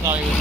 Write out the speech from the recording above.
thought he was